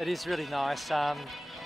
It is really nice. Um,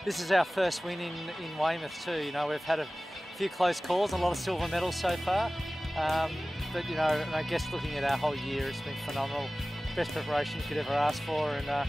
this is our first win in, in Weymouth too. You know, we've had a few close calls, a lot of silver medals so far. Um, but you know, and I guess looking at our whole year, it's been phenomenal. Best preparation you could ever ask for, and uh,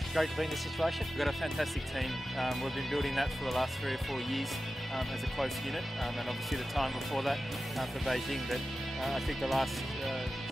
it's great to be in this situation. We've got a fantastic team. Um, we've been building that for the last three or four years um, as a close unit, um, and obviously the time before that uh, for Beijing. But uh, I think the last uh,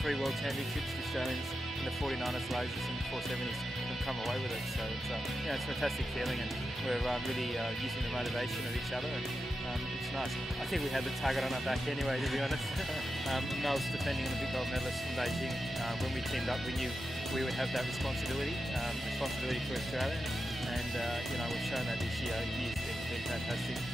three World Championships, the Australians in the 49ers, lasers, and 470s have come away with it. So it's, uh, yeah, it's a fantastic feeling, and we're uh, really uh, using the motivation of each other, and um, it's nice. I think we had the target on our back anyway, to be honest. um, Mal's defending the big gold medalist from Beijing. Uh, when we teamed up, we knew we would have that responsibility, um, responsibility for Australia, and uh, you know we've shown that this year. He's been, been fantastic,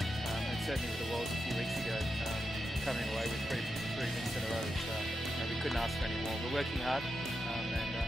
um, and certainly with the Worlds a few weeks ago, um, coming away with three, three wins in a row. So you know, couldn't ask for any more. We're working hard and uh,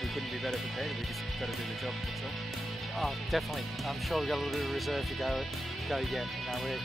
we couldn't be better prepared. We just got to do the job. That's all. Oh, definitely. I'm sure we've got a little bit of reserve to go go yet. You know,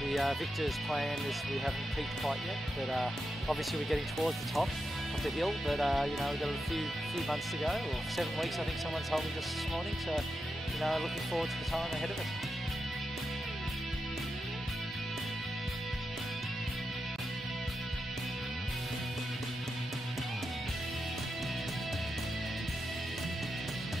the uh, Victor's plan is we haven't peaked quite yet, but uh, obviously we're getting towards the top of the hill. But uh, you know, we've got a few few months to go, or seven weeks. I think someone told me just this morning. So, you know, looking forward to the time ahead of us.